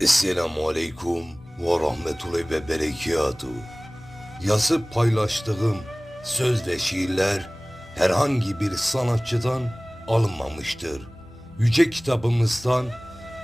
Esselamu Aleyküm ve Rahmetullahi ve Berekatuhu. Yazıp paylaştığım söz ve şiirler herhangi bir sanatçıdan alınmamıştır. Yüce kitabımızdan,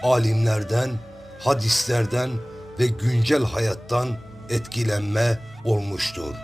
alimlerden, hadislerden ve güncel hayattan etkilenme olmuştur.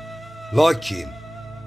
Lakin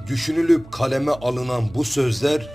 düşünülüp kaleme alınan bu sözler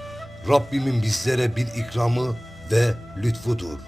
Rabbimin bizlere bir ikramı ve lütfudur.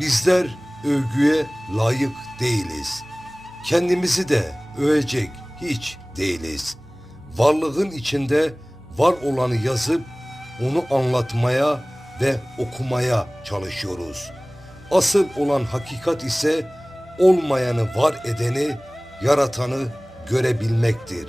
Bizler övgüye layık değiliz. Kendimizi de övecek hiç değiliz. Varlığın içinde var olanı yazıp onu anlatmaya ve okumaya çalışıyoruz. Asıl olan hakikat ise olmayanı var edeni, yaratanı görebilmektir.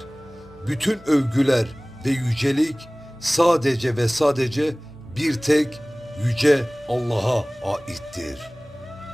Bütün övgüler ve yücelik sadece ve sadece bir tek yüce Allah'a aittir.